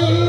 Hallelujah.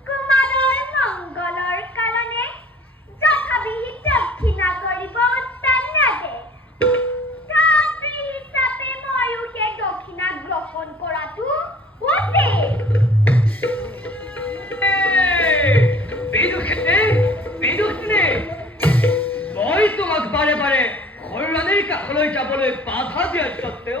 বাৰে সন্মানীৰ কাষলৈ যাবলৈ বাধা দিয়াৰ স্বত্তেও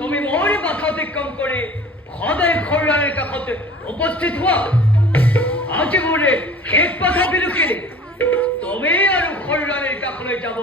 তুমি মোৰ বাধা অতিক্ৰম কৰি সদায় সন্মানীৰ কাষত উপস্থিত হোৱা আজি মোৰে শেষ বাধা বিদুষিনী তুমি আৰু সন্মানীৰ কাষলৈ যাব।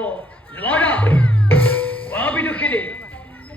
নোৱাৰা কোৱা বিদুষিনী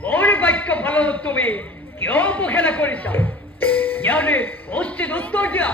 মোৰ বাক্য পালনত তুমি কিয় অৱহেলা কৰিছা ইয়াৰে উচিত উত্তৰ দিয়া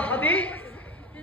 উদ্দেশ্যকে বাধা দি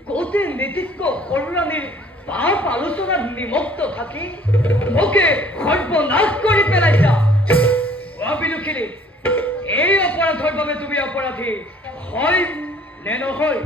গোটেই নীতিজ্ঞ সন্মানীৰ পাপ আলোচনাত নিমগ্ন থাকি মোকে সৰ্বনাশ কৰি পেলাইছা। কোৱা বিলুখিনী এই অপৰাধৰ বাবে তুমি অপৰাধী হয় নে নহয়?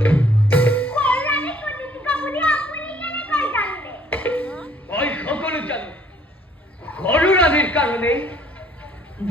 মই সকলো জানো। সৰু ৰাণীৰ কাৰণেই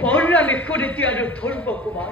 বৰ ৰাণী সুনীতি আৰু ধ্ৰুৱ কুমাৰ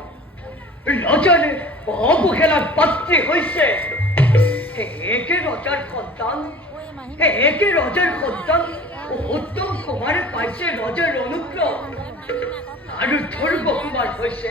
ৰজাৰে অৱহেলাৰ পাত্ৰী হৈছে একে ৰজাৰ সন্তান একে ৰজাৰ সন্তান উত্তম কুমাৰে পাইছে ৰজাৰ অনুগ্ৰহ আৰু ধ্ৰুৱ কুমাৰ হৈছে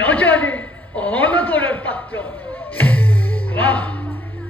ৰজাৰে অনাদৰৰ পাত্ৰ কোৱা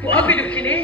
কোৱা বিদুষিনী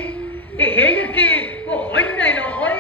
এই নেকি অন্যায় নহয়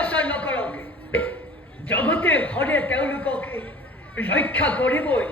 অত্যাচাৰ নকৰকে। জগতে হৰে তেওঁলোককে ৰক্ষা কৰিবই।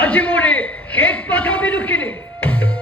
আজি মোৰে শেষ বাধা বিদুষিনী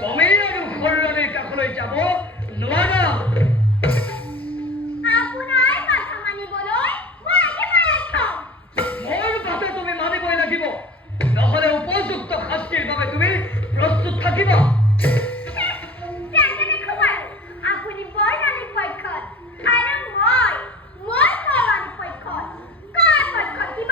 তুমি আৰু শৰীৰলৈ কাষলৈ যাব নোৱাৰা।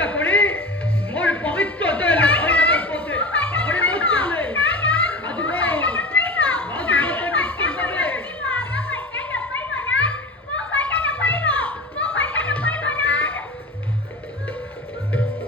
মই আজি মই নিশ্চিত ভাৱে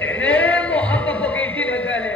এনে মহাপাপকে দিন দয়ালে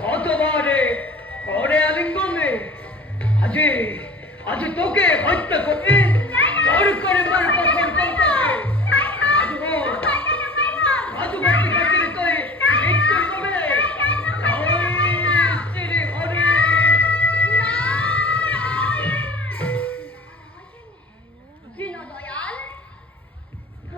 শতবারে করে আলিঙ্গনে আজি আজি তোকে হত্যা করে তোর করে মোর পছন্দ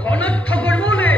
ঘনত্ব করবলে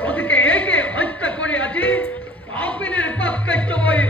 কদিকে একে হত্যা করে আছি পাপিনের পাক্কাচ্য বয়ে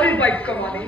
তোমারই বাক্য মানে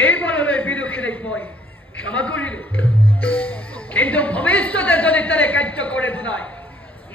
এই বলরে বিরুখী মই ক্ষমা করিল। কিন্তু ভবিষ্যতে যদি তারে কার্য করে নাই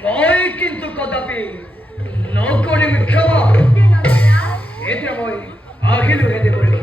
মই কিন্তু কদাপি নকরিম ক্ষমা। এতে মই আহিলো হেদে বলে